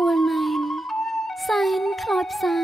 អួលណែនសែនខ្លោចផ្សា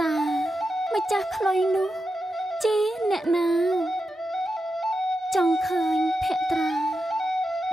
តើម្ចាស់ខ្លុយនោះជាអ្នកណា ចង់ឃើញភក្ត្រា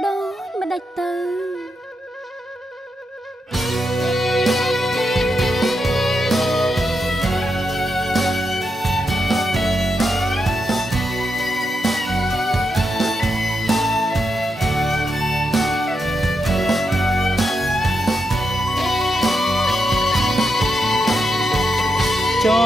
ដូចម្ដេចទៅ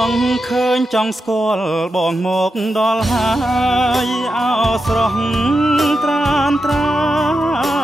ង់ឃើញចង់ស្គាល់បងមកដល់ហើយអោស្រស់ត្រានត្រា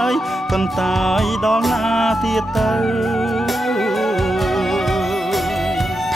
យប៉ុន្តែដល់ណាទៀតទៅ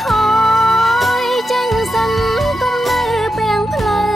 ថយចេញសិនគុំនៅពាំងផ្លូវ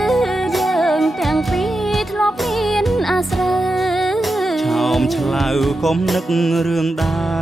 យើងទាំងពីរធ្លាប់មានអាស្រូវឆោមឆ្លៅកុំនឹករឿងដើ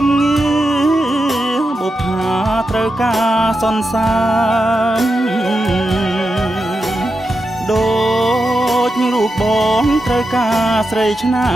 ពុំងារបុប្ផាត្រូវការសន្សាមដូចរូបបងត្រូវការស្រីឆ្នា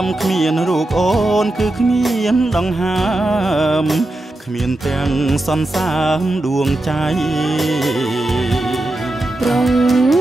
មគ្មានរូបអូនគឺគ្មានដង្ហើមគ្មានទាំងសន្សាមដួងใจប្រង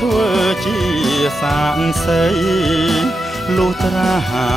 ធ្វើជាសាងសីលុះត្រាហា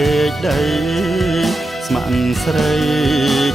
ដេកដីស្ម័គ្រស្រី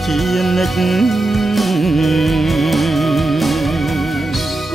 ជានិច្ច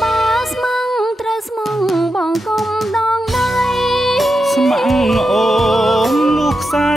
បើស្មងត្រូវស្មងបងគុំដងដៃស្ម័គ្រអូនលោកខ្សែ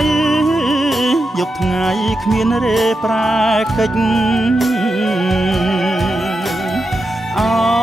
យកថ្ងៃគ្មានរេប្រែកិច្ចអមថ្ពា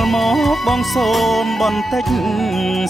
ល់មកបងសូមបន្តិច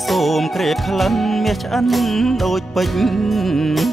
សូមក្រេតក្លិនមាសឆ្អិនដូចពេជ្រ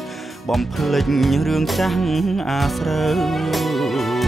បំភ្លេចរឿងចាស់អាស្រូវ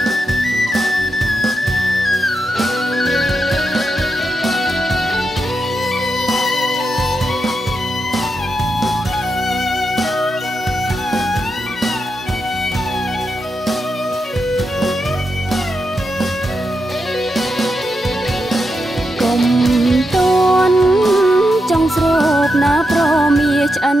ស្រូបណាប្រមាឆ្អិន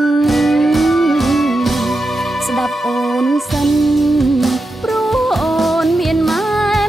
ស្ដាប់អូនសិនព្រោះអូនមានម៉ែ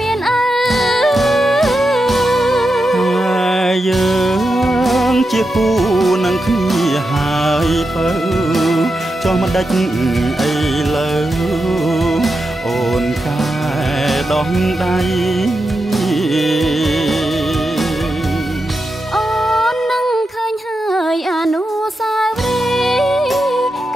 មានឪតែយើងជាគូនឹងគ្នាហើយបើចុះមិនដេចអីលើអូនកែដោះដៃ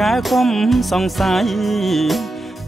កែកុំសង្ស័យ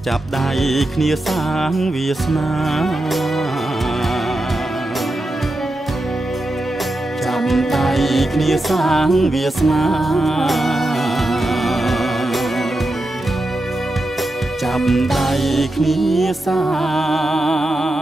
ចាប់ដៃគ្នាសាងវាសនាចាប់ដៃគ្នាសាងវាសនាចាប់ដៃគ្នាសាងវា